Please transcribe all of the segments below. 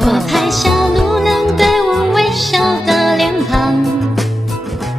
我拍下路人对我微笑的脸庞，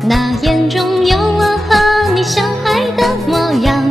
那眼中有我和你相爱的模样。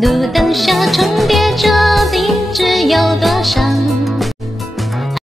路灯下重叠着地址有多少？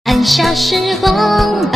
按下时光，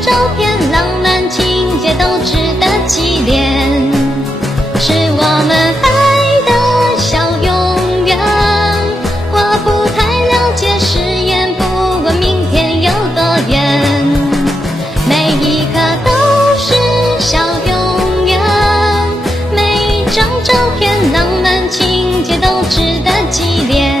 浪漫情节都值得纪念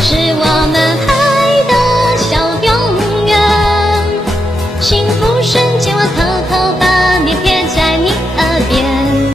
是我们爱的小永远。幸